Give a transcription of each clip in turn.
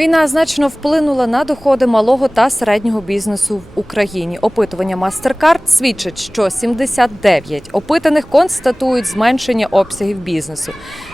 Війна значно вплинула на доходи малого та середнього бізнесу в Україні. Опитування MasterCard свідчить, що 79 опитаних констатують зменшення обсягів бізнесу.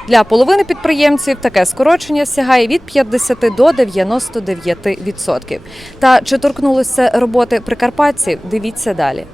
Для половини підприємців таке скорочення сягає від 50 до 99 відсотків. Та чи торкнулися роботи прикарпатців? Дивіться далі.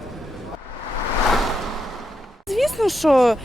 Звісно, що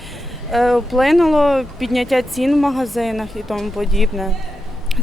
е, вплинуло підняття цін в магазинах і тому подібне.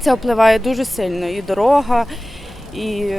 Це впливає дуже сильно. І дорога, і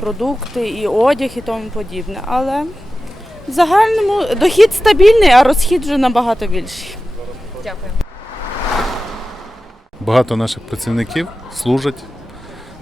продукти, і одяг, і тому подібне. Але в загальному дохід стабільний, а розхід вже набагато більший. Дякую. Багато наших працівників служать.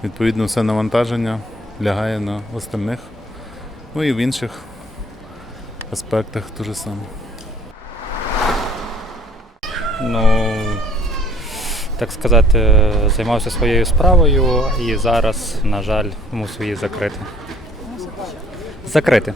Відповідно, все навантаження лягає на остальних. Ну і в інших аспектах те ж саме. Ну, так сказати, займався своєю справою і зараз, на жаль, мусив її закрити. Закрити.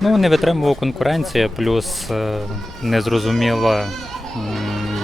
Ну, не витримував конкуренція, плюс е, незрозуміле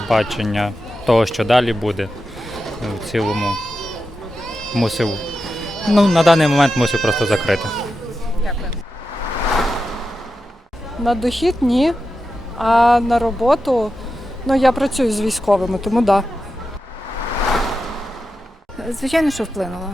бачення того, що далі буде. В цілому мусив, ну, на даний момент мусив просто закрити. Дякую. На дохід ні. А на роботу, ну я працюю з військовими, тому да. Звичайно, що вплинуло.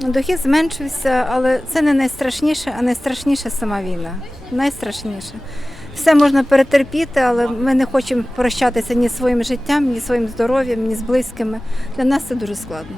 Ну, Дохід зменшився, але це не найстрашніше, а найстрашніше сама війна. Найстрашніше. Все можна перетерпіти, але ми не хочемо прощатися ні своїм життям, ні своїм здоров'ям, ні з близькими. Для нас це дуже складно.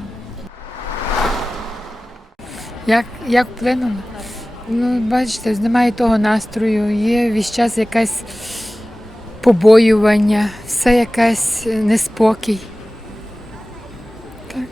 Як, як вплинуло? Ну, бачите, немає того настрою, є весь час якесь побоювання, все якась е, неспокій. Так.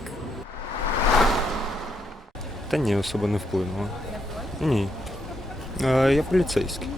Та ні, особо не вплинуло. Ні. Е, Я поліцейський.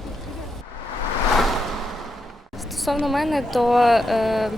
Стосовно мене, то е,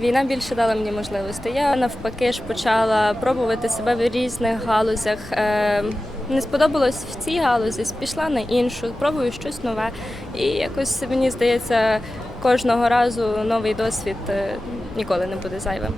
війна більше дала мені можливості. Я навпаки ж почала пробувати себе в різних галузях. Е, не сподобалось в цій галузі, пішла на іншу, пробую щось нове. І якось мені здається, кожного разу новий досвід е, ніколи не буде зайвим.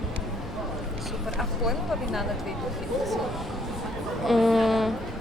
Супер. А вплинула війна на твій дохід?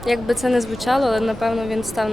Як би це не звучало, але напевно він став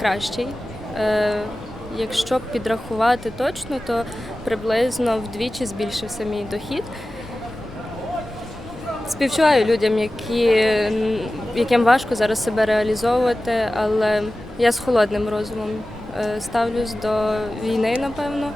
кращий. Е, Якщо підрахувати точно, то приблизно вдвічі збільшився мій дохід. Співчуваю людям, які, яким важко зараз себе реалізовувати, але я з холодним розумом ставлюсь до війни, напевно.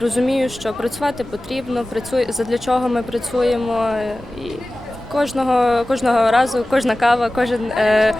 Розумію, що працювати потрібно, працює, задля чого ми працюємо. е, І кожного, кожного разу, кожна кава, кожен е,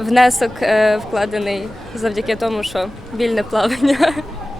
внесок е, вкладений завдяки тому, що вільне плавання.